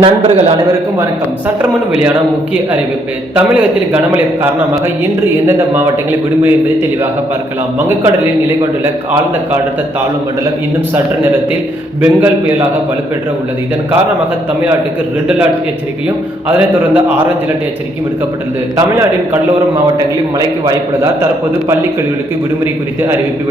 நண்பர்கள் அனைவருக்கும் வணக்கம். சற்றுமுன் வெளியான முக்கிய அறிவிப்பு தமிழகத்தில் கனமழை காரணமாக இன்று எந்தெந்த மாவட்டங்களில் விடுமுறை என்பதை தெளிவாக பார்க்கலாம். வங்கக்கடலில் நிலை கொண்டுள்ள ஆழ்ந்த காற்றழுத்த தாழ்வு மண்டலம் இன்னும் சற்று நேரத்தில் பெங்கால் புயலாக வலுப்பெற்ற உள்ளது. இதன் காரணமாக தமிழ்நாட்டுக்கு ரெட் அலர்ட் எச்சரிக்கையும் அதனைத் தொடர்ந்து ஆரஞ்சு அலர்ட் எச்சரிக்கையும் விடுக்கப்பட்டுள்ளது. தமிழ்நாட்டின் கடலோர மாவட்டங்களில் மழைக்கு வாய்ப்புள்ளதால் தற்போது பள்ளி கல்லூரிகளுக்கு விடுமுறை குறித்து அறிவிப்பு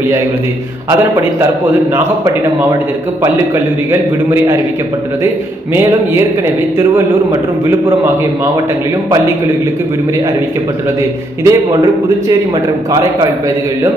வெளியாகியுள்ளது அதன்படி தற்போது நாகப்பட்டினம் மாவட்டத்திற்கு பள்ளி கல்லூரிகள் விடுமுறை அறிவிக்கப்பட்டுள்ளது. மேலும் ஏற்கனவே திருவள்ளூர் மற்றும் விழுப்புரம் ஆகிய மாவட்டங்களிலும் பள்ளி கல்லூரிகளுக்கு விடுமுறை அறிவிக்கப்பட்டுள்ளது. இதே போன்று புதுச்சேரி மற்றும் காரைக்கால் பகுதிகளிலும்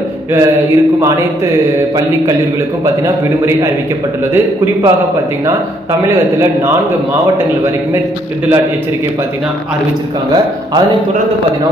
இருக்கும் அனைத்து பள்ளி கல்லூரிகளுக்கும் பார்த்தீங்கன்னா விடுமுறை அறிவிக்கப்பட்டுள்ளது. குறிப்பாக பார்த்தீங்கன்னா தமிழகத்தில் நான்கு மாவட்டங்கள் வரைக்குமே ரெட் அலர்ட் எச்சரிக்கை பார்த்தீங்கன்னா அறிவிச்சிருக்காங்க. அதனைத் தொடர்ந்து பார்த்தீங்கன்னா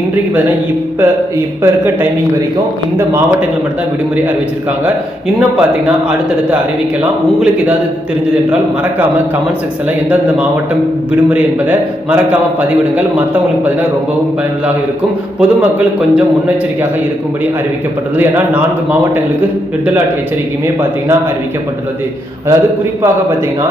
இன்றைக்கு பார்த்தீங்கன்னா இப்போ இப்போ இருக்க டைமிங் வரைக்கும் இந்த மாவட்டங்கள் மட்டும் தான் விடுமுறை அறிவிச்சிருக்காங்க. இன்னும் பார்த்தீங்கன்னா அடுத்தடுத்து அறிவிக்கலாம். உங்களுக்கு ஏதாவது தெரிஞ்சது என்றால் மறக்காம கமெண்ட்ஸ் செக்ஷனில் எந்தெந்த மாவட்டம் விடுமுறை என்பதை மறக்காமல் பதிவிடுங்கள். மற்றவங்களுக்கு ரொம்பவும் பயனுள்ளதாக இருக்கும். பொதுமக்கள் கொஞ்சம் முன்னெச்சரிக்கையாக இருக்கும்படி அறிவிக்கப்பட்டுள்ளது. ஏன்னா நான்கு மாவட்டங்களுக்கு ரெட் அலர்ட் எச்சரிக்கையுமே பார்த்தீங்கன்னா அறிவிக்கப்பட்டுள்ளது. அதாவது குறிப்பாக பார்த்தீங்கன்னா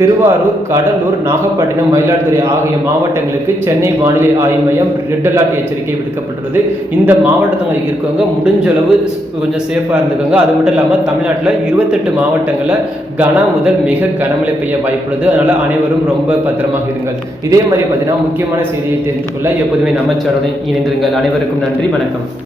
திருவாரூர் கடலூர் நாகப்பட்டினம் மயிலாடுதுறை ஆகிய மாவட்டங்களுக்கு சென்னை வானிலை ஆய்வு மையம் ரெட் அலர்ட் எச்சரிக்கை விடுக்கப்பட்டுள்ளது. இந்த மாவட்டத்தில் இருக்கவங்க முடிஞ்ச அளவு கொஞ்சம் சேஃபாக இருந்துக்கோங்க. அது மட்டும் இல்லாமல் தமிழ்நாட்டில் இருபத்தெட்டு மாவட்டங்களில் கன முதல் மிக கனமழை பெய்ய வாய்ப்புள்ளது. அதனால அனைவரும் ரொம்ப பத்திரமாக இருங்கள். இதே மாதிரி பார்த்தீங்கன்னா முக்கியமான செய்தியை தெரிந்து கொள்ள எப்போதுமே நம்ம சேனலை இணைந்திருங்கள். அனைவருக்கும் நன்றி வணக்கம்.